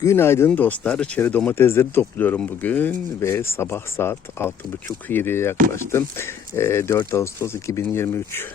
Günaydın dostlar. Çeri domatesleri topluyorum bugün ve sabah saat 6.30-7'ye yaklaştım. Ee, 4 Ağustos 2023.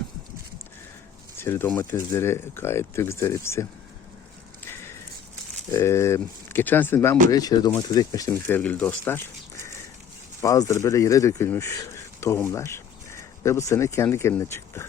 Çeri domatesleri gayet de güzel hepsi. Ee, geçen sene ben buraya çeri domates ekmiştim sevgili dostlar. Bazıları böyle yere dökülmüş tohumlar. Ve bu sene kendi kendine çıktı.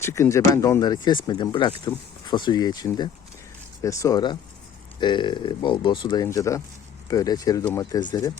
Çıkınca ben de onları kesmedim bıraktım fasulye içinde. Ve sonra e, bol bol sulayınca da böyle çeri domatesleri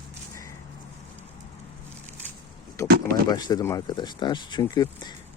toplamaya başladım arkadaşlar. Çünkü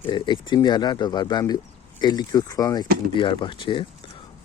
e, ektiğim yerler de var. Ben bir 50 kök falan ektim diğer bahçeye.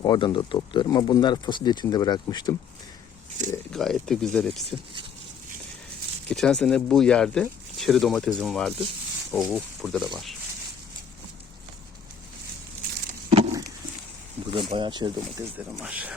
Oradan da topluyorum ama bunlar fasulye içinde bırakmıştım. E, gayet de güzel hepsi. Geçen sene bu yerde çeri domatesim vardı. Oh burada da var. Burada bayağı çeri domateslerim var.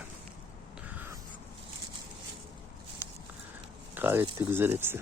Gayet de güzel hepsi.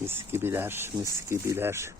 Mis gibiler, mis gibiler.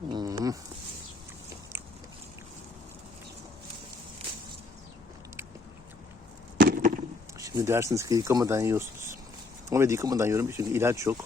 Hmm. Şimdi dersiniz ki yıkamadan yiyorsunuz. Evet yıkamadan yiyorum çünkü ilaç yok.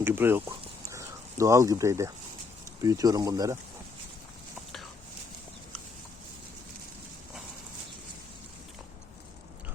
Gübre yok. Doğal gübreyle büyütüyorum bunları.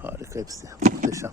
Harika hepsi. Muhteşem.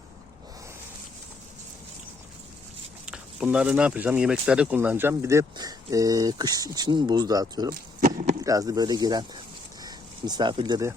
Bunları ne yapacağım? Yemeklerde kullanacağım. Bir de e, kış için buz dağıtıyorum. Biraz da böyle gelen misafirlere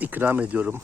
ikram ediyorum.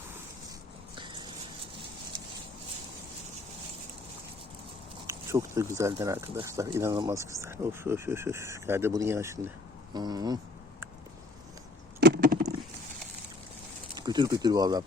Çok da güzelden arkadaşlar. İnanılmaz güzel. Of of of of. Geldi bunu yeme şimdi. Hı. Götür götür valla.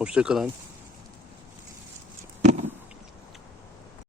Hoşçakalın.